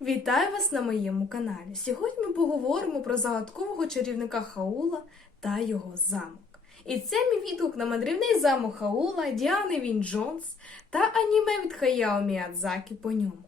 Вітаю вас на моєму каналі. Сьогодні ми поговоримо про загадкового чарівника Хаула та його замок. І це мій відгук на мандрівний замок Хаула, Діани Він Джонс та аніме від Хаяо Міядзакі по ньому.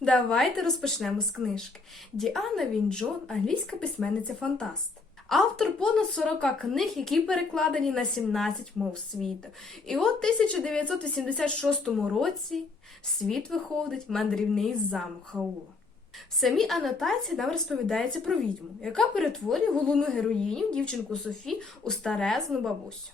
Давайте розпочнемо з книжки. Діана Він Джон, англійська письменниця фантаст. Автор понад 40 книг, які перекладені на 17 мов світу. І от в 1986 році в світ виходить мандрівний замок Хаула. В самій анотації нам розповідається про відьму, яка перетворює головну героїню, дівчинку Софі, у старезну бабусю.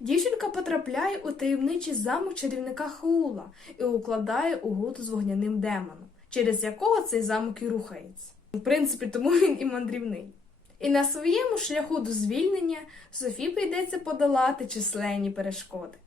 Дівчинка потрапляє у таємничий замок чарівника Хаула і укладає угоду з вогняним демоном, через якого цей замок і рухається. В принципі, тому він і мандрівний. І на своєму шляху до звільнення Софі прийдеться подолати численні перешкоди.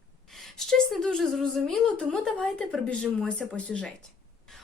Щось не дуже зрозуміло, тому давайте пробіжимося по сюжеті.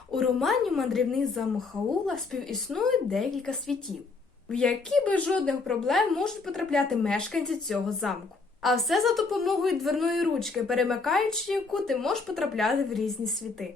У романі Мандрівний замок Хаула співіснують декілька світів, в які без жодних проблем можуть потрапляти мешканці цього замку. А все за допомогою дверної ручки, перемикаючи яку ти можеш потрапляти в різні світи.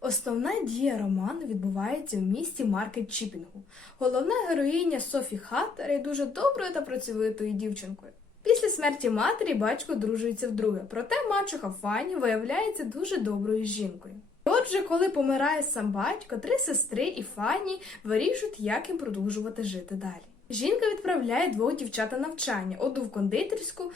Основна дія роману відбувається в місті Маркет Чіпінгу. Головна героїня Софі Хаттер є дуже доброю та працьовитою дівчинкою. Після смерті матері батько одружується вдруге, проте мачуха Фані виявляється дуже доброю жінкою. Отже, коли помирає сам батько, три сестри і Фані вирішують, як їм продовжувати жити далі. Жінка відправляє двох дівчат на навчання: одну в кондитерську,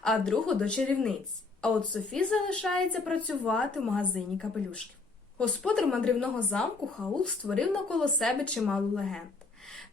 а другу до чарівниць. А от Софі залишається працювати в магазині капелюшків. Господар мандрівного замку Хаул створив навколо себе чимало легенд.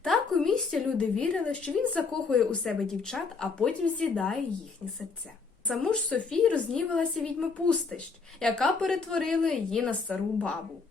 Так у місті люди вірили, що він закохує у себе дівчат, а потім з'їдає їхні серця. Саму ж Софії рознівалася відьма пустощ, яка перетворила її на стару бабу.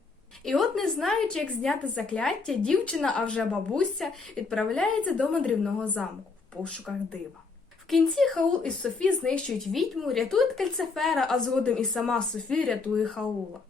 І от, не знаючи, як зняти закляття, дівчина, а вже бабуся, відправляється до мандрівного замку в пошуках дива. В кінці Хаул і Софі знищують відьму, рятують кальцефера, а згодом і сама Софі рятує Хаула.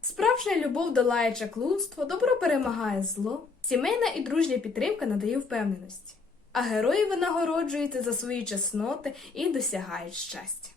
Справжня любов долає чаклунство, добро перемагає зло, сімейна і дружня підтримка надає впевненості, а герої винагороджуються за свої чесноти і досягають щастя.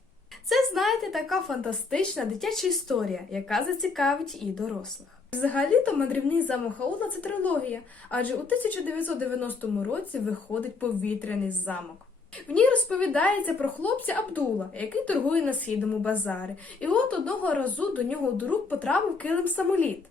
Це, знаєте, така фантастична дитяча історія, яка зацікавить і дорослих. Взагалі-то мандрівний замок Хаула це трилогія, адже у 1990 році виходить повітряний замок. В ній розповідається про хлопця Абдула, який торгує на східному базарі. І от одного разу до нього до рук потрапив килим самоліт.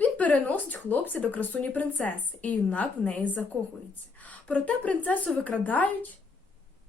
Він переносить хлопця до красуні принцеси, і юнак в неї закохується. Проте принцесу викрадають,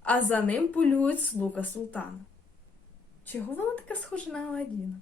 а за ним полюють слуга султана. Чого вона така схожа на Аладдіна?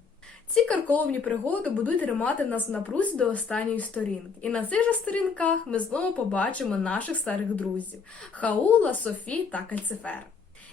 Ці карколовні пригоди будуть тримати нас в напрузі до останньої сторінки. І на цих же сторінках ми знову побачимо наших старих друзів Хаула, Софі та Кальцифера.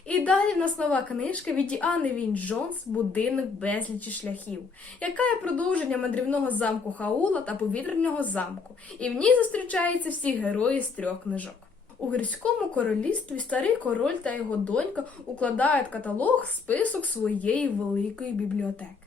І далі в нас нова книжка від Діани Він Джонс Будинок безлічі шляхів, яка є продовження мандрівного замку Хаула та повітряного замку, і в ній зустрічаються всі герої з трьох книжок. У гірському королівстві старий король та його донька укладають каталог список своєї великої бібліотеки.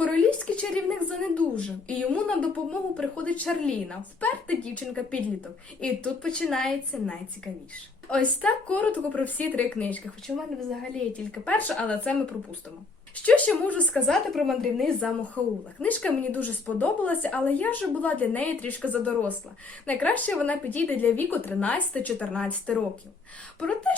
Королівський чарівник занедужав, і йому на допомогу приходить Чарліна, вперта дівчинка підліток. І тут починається найцікавіше. Ось так коротко про всі три книжки, хоча в мене взагалі є тільки перша, але це ми пропустимо. Що ще можу сказати про мандрівний замок Хаула? Книжка мені дуже сподобалася, але я вже була для неї трішки задоросла. Найкраще вона підійде для віку 13-14 років. Про те,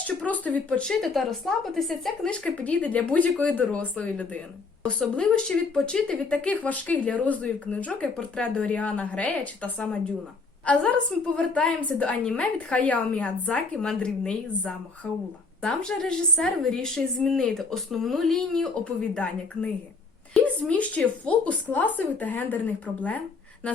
що просто відпочити та розслабитися, ця книжка підійде для будь-якої дорослої людини. Особливо ще відпочити від таких важких для роздумів книжок, як портрет Доріана Грея чи та сама Дюна. А зараз ми повертаємося до аніме від Хаяо Міядзакі Мандрівний замок Хаула. Там же режисер вирішує змінити основну лінію оповідання книги. Він зміщує фокус класових та гендерних проблем на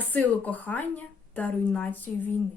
силу кохання та руйнацію війни.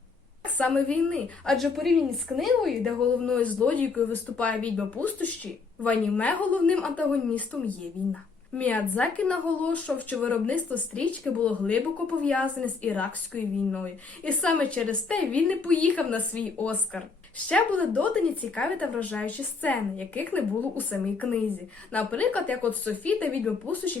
Саме війни, адже порівняно з книгою, де головною злодійкою виступає відьма пустощі, в аніме головним антагоністом є війна. Міядзакі наголошував, що виробництво стрічки було глибоко пов'язане з Іракською війною, і саме через те він не поїхав на свій Оскар. Ще були додані цікаві та вражаючі сцени, яких не було у самій книзі. Наприклад, як от Софі та відьма пустощі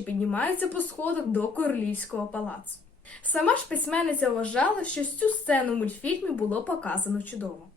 піднімаються по сходах до королівського палацу. Сама ж письменниця вважала, що цю сцену в мультфільмі було показано чудово.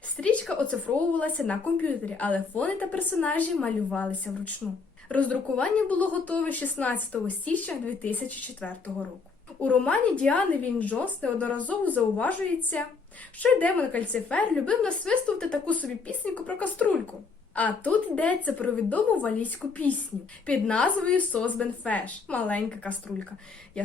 Стрічка оцифровувалася на комп'ютері, але фони та персонажі малювалися вручну. Роздрукування було готове 16 січня 2004 року. У романі Діани Він Джонс неодноразово зауважується, що демон Кальцифер любив насвистувати таку собі пісеньку про каструльку. А тут йдеться про відому валійську пісню під назвою Сосбен Феш маленька каструлька. Я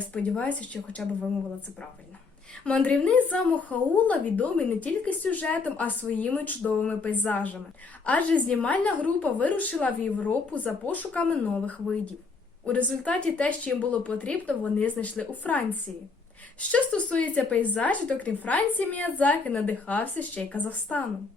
сподіваюся, що хоча б вимовила це правильно. Мандрівний замок Хаула відомий не тільки сюжетом, а своїми чудовими пейзажами, адже знімальна група вирушила в Європу за пошуками нових видів. У результаті те, що їм було потрібно, вони знайшли у Франції. Що стосується пейзажів, то крім Франції, Міядзаки надихався ще й Казахстаном.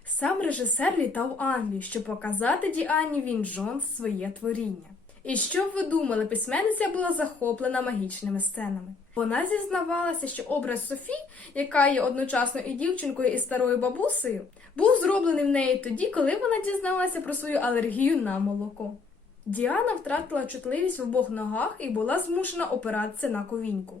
Сам режисер літав в Англію, щоб показати Діані Він Джонс своє творіння. І що б ви думали, письменниця була захоплена магічними сценами. Вона зізнавалася, що образ Софі, яка є одночасно і дівчинкою, і старою бабусею, був зроблений в неї тоді, коли вона дізналася про свою алергію на молоко. Діана втратила чутливість в обох ногах і була змушена опиратися на ковіньку.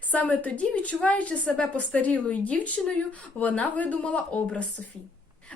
Саме тоді, відчуваючи себе постарілою дівчиною, вона видумала образ Софі.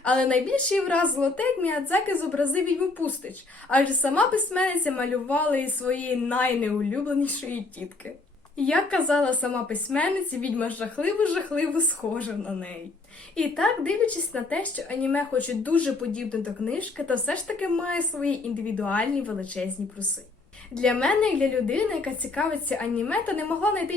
Але найбільший враз як Міядзаки зобразив відьму пустич, адже сама письменниця малювала і своєї найнеулюбленішої тітки. Як казала сама письменниця, відьма жахливо-жахливо схожа на неї. І так, дивлячись на те, що аніме хоч і дуже подібне до книжки, то все ж таки має свої індивідуальні величезні плюси. Для мене, як для людини, яка цікавиться аніме та не могла знайти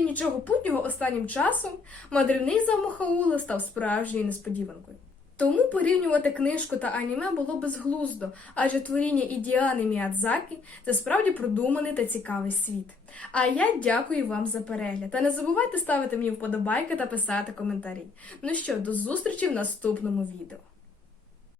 нічого путнього останнім часом, мандрівний замок Хаула став справжньою несподіванкою. Тому порівнювати книжку та аніме було безглуздо, адже творіння і Діани Міядзакі це справді продуманий та цікавий світ. А я дякую вам за перегляд. Та не забувайте ставити мені вподобайки та писати коментарі. Ну що, до зустрічі в наступному відео.